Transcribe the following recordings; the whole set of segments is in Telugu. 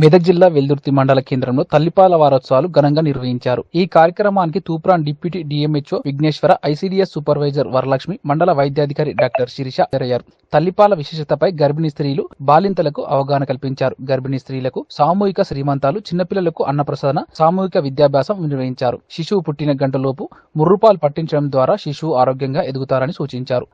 మెదక్ జిల్లా వెల్దుర్తి మండల కేంద్రంలో తల్లిపాల వారోత్సవాలు ఘనంగా నిర్వహించారు. ఈ కార్యక్రమానికి Toopran deputy DMHO Vighneshwara ICDS supervisor Varalakshmi మండల వైద్యాధికారి డాక్టర్ శిరీష హాజరయ్యారు తల్లిపాల విశేషతపై గర్భిణీ స్త్రీలు బాలింతలకు అవగాహన కల్పించారు. గర్భిణీ స్త్రీలకు సామూహిక శ్రీమంతాలు చిన్నపిల్లలకు అన్నప్రసాదన సామూహిక విద్యాభ్యాసం నిర్వహించారు. శిశువు పుట్టిన గంటలోపు ముర్రుపాలు పట్టించడం ద్వారా శిశువు ఆరోగ్యంగా ఎదుగుతారని సూచించారు.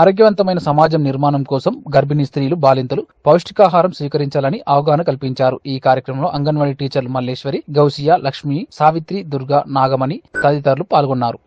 ఆరోగ్యవంతమైన సమాజం నిర్మాణం కోసం గర్భిణీ స్త్రీలు బాలింతలు పౌష్టికాహారం స్వీకరించాలని అవగాహన కల్పించారు. ఈ కార్యక్రమంలో అంగన్వాడీ టీచర్లు మల్లేశ్వరి గౌసియా లక్ష్మి సావిత్రి దుర్గా నాగమణి తదితరులు పాల్గొన్నారు.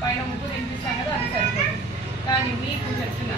పైన తినిపిస్తాం కదా అది సరిపోతుంది కానీ మీకు చెప్తున్నా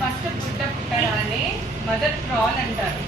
ఫస్ట్ పుట్ట పుట్టగానే మదర్ క్రాల్ అంటారు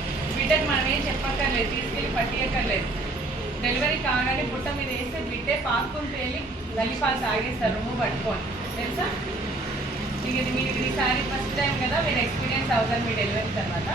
మనం ఏం చెప్పక్కర్లేదు తీసుకెళ్ళి పట్టియక్కర్లేదు డెలివరీ కాగానే పుట్ట మీద వేస్తే బిడ్డే పాక్కుంటూ వెళ్ళి గల్లిపాలు తాగేస్తారు రూమ్ పట్టుకొని. తెలుసా? మీకు ఇది మీరు ఈసారి ఫస్ట్ టైం కదా మీరు ఎక్స్పీరియన్స్ అవుతారు మీ డెలివరీ తర్వాత.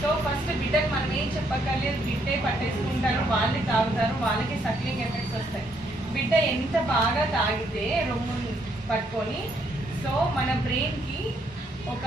సో ఫస్ట్ బిడ్డకు మనం ఏం చెప్పక్కర్లేదు బిడ్డే పట్టేసుకుంటారు వాళ్ళే తాగుతారు వాళ్ళకి సక్లింగ్ ఎఫెక్ట్స్ వస్తాయి. బిడ్డ ఎంత బాగా తాగితే రొమ్ము పట్టుకొని సో మన బ్రెయిన్కి ఒక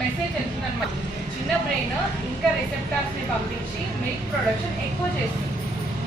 మెసేజ్ వెళ్తుంది అనమాట చిన్న బ్రెయిన్ ఇంకా రిసెప్టార్స్ని పంపించి మిల్క్ ప్రొడక్షన్ ఎక్కువ చేస్తుంది.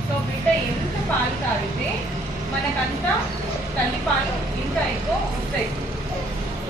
సో బిడ్డ ఎంత పాలు తాగితే మనకంతా తల్లి పాలు ఇంకా ఎక్కువ వస్తాయి.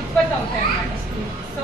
ఉత్పత్తి అవుతాయి అన్నమాట. సో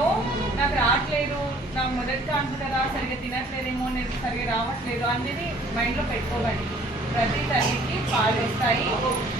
నాకు రావట్లేదు. నాకు మొదటి కాన్పు కదా సరిగ్గా తినట్లేదేమో నేను సరిగ్గా రావట్లేదు అనేది మైండ్లో పెట్టుకోవాలి. ప్రతి తల్లికి పాలు వస్తాయి.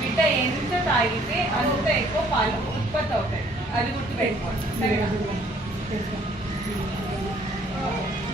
బిడ్డ ఎంత తాగితే అంత ఎక్కువ పాలు ఉత్పత్తి అవుతాయి. అది గుర్తుపెట్టుకోండి. సరేనా?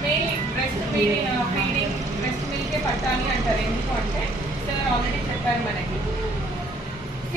Mainly breast feeding feeding breast మిల్కే పట్టాలి అంటారు. ఎందుకు అంటే సార్ ఆల్రెడీ చెప్పారు మనకి.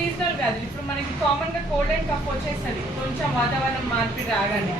సీజనల్ వ్యాధులు ఇప్పుడు మనకి కామన్గా కోల్డ్ అండ్ కఫ్ వచ్చేస్తుంది. కొంచెం వాతావరణం మార్పిడి రాగానే.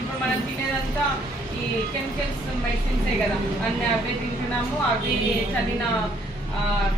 ఇప్పుడు మనం తినేదంతా ఈ కెమికల్స్ మెడిసిన్సే కదా. అన్ని అవే తింటున్నాము అవి చల్లిన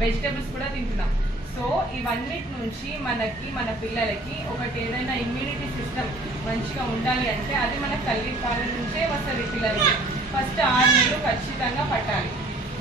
వెజిటేబుల్స్ కూడా తింటున్నాం. సో ఇవన్నిటి నుంచి మనకి మన పిల్లలకి ఒకటి ఏదైనా ఇమ్యూనిటీ సిస్టమ్ మంచిగా ఉండాలి అంటే అది మన తల్లి పాల నుంచే వస్తుంది పిల్లలకి. ఫస్ట్ ఆరు నెలలు ఖచ్చితంగా పట్టాలి.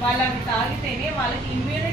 వాళ్ళు అవి తాగితేనే వాళ్ళకి ఇమ్యూనిటీ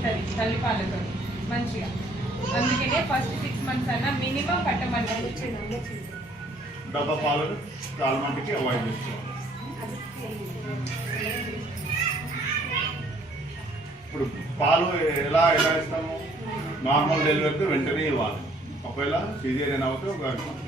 ఉంటుంది తల్లిపాలతో మంచిగా. అందుకనే ఫస్ట్ సిక్స్ మంత్స్ అన్న మినిమం పట్టమని డబ్బా పాలను చాలా మందికి అవాయిడ్ చేసుకోవాలి ఇప్పుడు పాలు ఎలా ఎలా ఇస్తాము? నార్మల్ డెలివరీకి వెంటనే ఇవ్వాలి. ఒకవేళ సిజేరియన్ అవుతే ఒక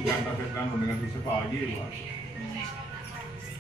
గంట పెట్టడానికి రెండు గంటల సేపు ఆగి ఇవ్వాలి.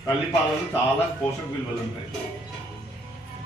తల్లి పాలలో చాలా పోషక విలువలు ఉంటాయి.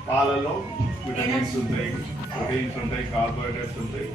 పాలలో విటమిన్స్ ఉంటాయి ప్రోటీన్స్ ఉంటాయి కార్బోహైడ్రేట్స్ ఉంటాయి.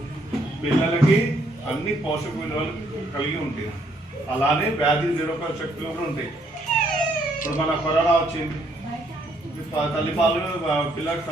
పిల్లలకి అన్ని పోషక విలువలు కలిగి ఉంటాయి. అలానే వ్యాధి నిరోధక శక్తులు కూడా ఉంటాయి. ఇప్పుడు మన కరోనా వచ్చింది. తల్లిపాలు పిల్లలకు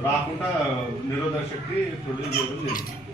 రాకుండా నిరోధక శక్తి ప్రొడ్యూస్ చేయడం జరిగింది.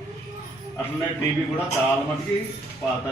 అట్లనే టీబీ కూడా చాలా మటుకి పా-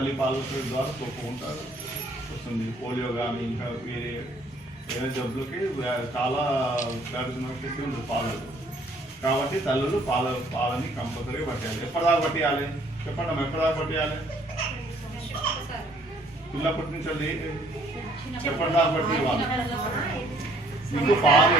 ద్వారా పోకుండా వస్తుంది. పోలియో కానీ ఇంకా వేరే వేరే జబ్బులకి చాలా వ్యాధి నిరోధక శక్తి ఉంది పాలలో కాబట్టి తల్లులు పాల పాలని కంపల్సరీగా పట్టేయాలి ఎప్పటిదాకా పట్టేయాలి? చెప్పండి అమ్మా, ఎప్పటిదాకా పట్టేయాలి? పిల్లప్పటి నుంచి అది ఎప్పటిదాకా పట్టి ఇవ్వాలి మీకు పాలు మీ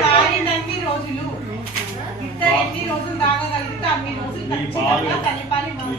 పాలు మీ.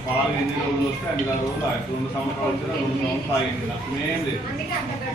పాలు ఎన్ని రోజులు వస్తే అన్ని రోజులు. రెండు సంవత్సరాలు వచ్చినా రెండు సంవత్సరాలు తాగింది నష్టమేం లేదు.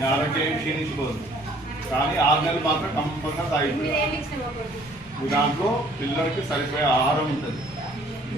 ఆరోగ్యం క్షీణించుకోదు కానీ ఆరు నెలలు మాత్రం కంపల్సరీ తాగింది మీ దాంట్లో పిల్లలకి సరిపోయే ఆహారం ఉంటుంది.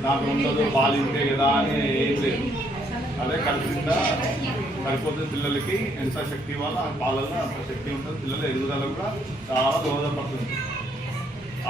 దాంట్లో ఉండదు పాలు ఇంతే కదా అని ఏం లేదు. అదే కలిసిందా? సరిపోతుంది పిల్లలకి ఎంత శక్తి ఇవ్వాలో ఆ పాలలో అంత శక్తి ఉంటుంది. పిల్లల ఎదుగుదల కూడా చాలా దోహదపడుతుంది.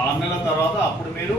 ఆరు నెలల తర్వాత అప్పుడు మీరు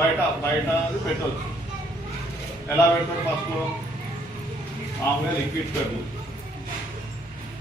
బయట బయట అది పెట్టవచ్చు. ఎలా పెడతారు ఫస్ట్లో మామూలుగా లిక్విడ్ పెట్టు